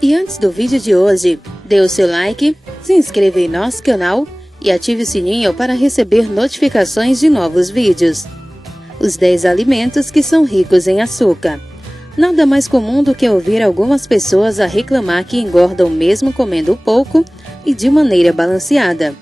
E antes do vídeo de hoje, dê o seu like, se inscreva em nosso canal e ative o sininho para receber notificações de novos vídeos. Os 10 alimentos que são ricos em açúcar. Nada mais comum do que ouvir algumas pessoas a reclamar que engordam mesmo comendo pouco e de maneira balanceada.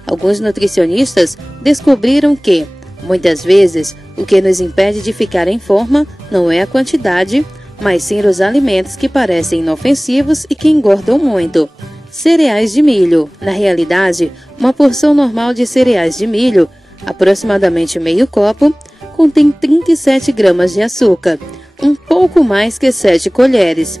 Alguns nutricionistas descobriram que, muitas vezes, o que nos impede de ficar em forma não é a quantidade, mas sim os alimentos que parecem inofensivos e que engordam muito. Cereais de milho. Na realidade, uma porção normal de cereais de milho, aproximadamente meio copo, contém 37 gramas de açúcar, um pouco mais que 7 colheres,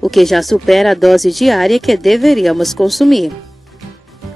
o que já supera a dose diária que deveríamos consumir.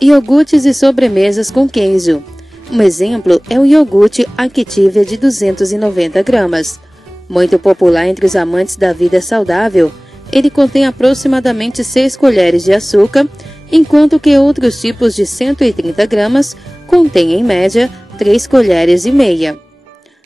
Iogurtes e sobremesas com queijo. Um exemplo é o iogurte Activia de 290 gramas. Muito popular entre os amantes da vida saudável, ele contém aproximadamente 6 colheres de açúcar, enquanto que outros tipos de 130 gramas contêm em média 3 colheres e meia.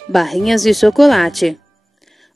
Barrinhas de chocolate.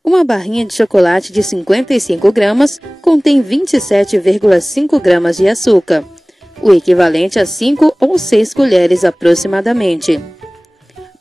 Uma barrinha de chocolate de 55 gramas contém 27,5 gramas de açúcar o equivalente a 5 ou 6 colheres aproximadamente.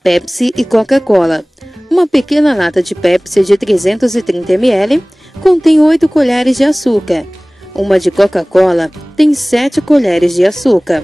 Pepsi e Coca-Cola. Uma pequena lata de Pepsi de 330 ml contém 8 colheres de açúcar. Uma de Coca-Cola tem 7 colheres de açúcar.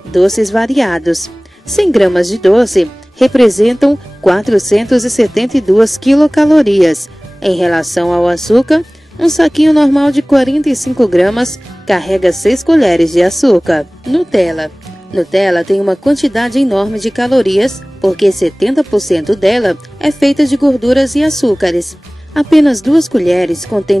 Doces variados. 100 gramas de doce representam 472 quilocalorias. Em relação ao açúcar, um saquinho normal de 45 gramas carrega 6 colheres de açúcar. Nutella. Nutella tem uma quantidade enorme de calorias, porque 70% dela é feita de gorduras e açúcares. Apenas duas colheres contêm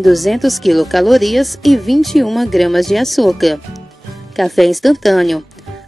200 quilocalorias e 21 gramas de açúcar. Café instantâneo.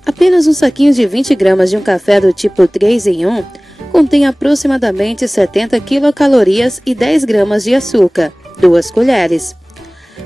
Apenas um saquinho de 20 gramas de um café do tipo 3 em 1 contém aproximadamente 70 quilocalorias e 10 gramas de açúcar. 2 colheres.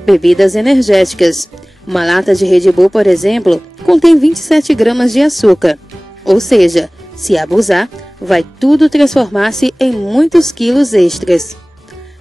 Bebidas energéticas. Uma lata de Red Bull, por exemplo, contém 27 gramas de açúcar. Ou seja, se abusar, vai tudo transformar-se em muitos quilos extras.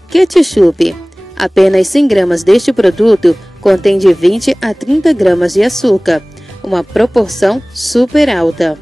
Ketchup. Apenas 100 gramas deste produto contém de 20 a 30 gramas de açúcar, uma proporção super alta.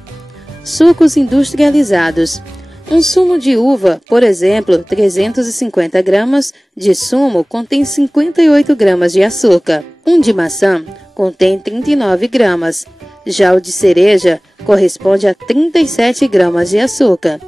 Sucos industrializados. Um sumo de uva, por exemplo, 350 gramas de sumo contém 58 gramas de açúcar. Um de maçã contém 39 gramas. Já o de cereja corresponde a 37 gramas de açúcar.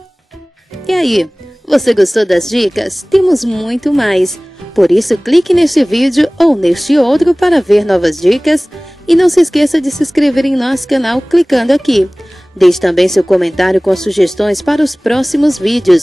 E aí, você gostou das dicas? Temos muito mais. Por isso, clique neste vídeo ou neste outro para ver novas dicas e não se esqueça de se inscrever em nosso canal clicando aqui. Deixe também seu comentário com sugestões para os próximos vídeos.